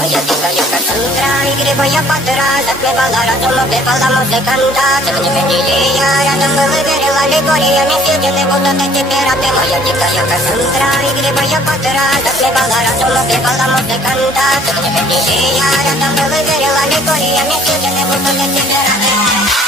Моя дикая Кассандра Игривая подра Затмевала разум, убивала музыканта Тем не менее я рядом был и верила Легориями съедены будут эти пираты Моя дикая Кассандра Игривая подра Затмевала разум, убивала музыканта Тем не менее я рядом был и верила Легориями съедены будут эти пираты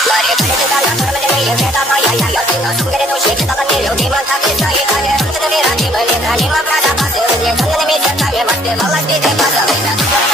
Мари, прилетела на форме, вреда моя Я, я, ты на сумке души Читала нелюбима, так и стоит А вернуться доверянима, не хранима Про запасы, разлетенными levante, balanque de gasolina.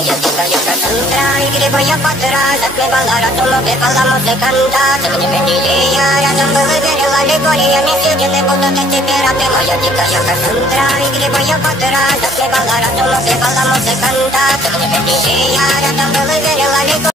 сердцами Воспевалась беды позовы Моя дикая Кассандра Игривая подра Затмевала разум, убивала музыканта Тем не менее я рядом был и верила Легориями съедены будут эти пираты Моя дикая Кассандра Игривая подра Затмевала разум, убивала музыканта Тем не менее я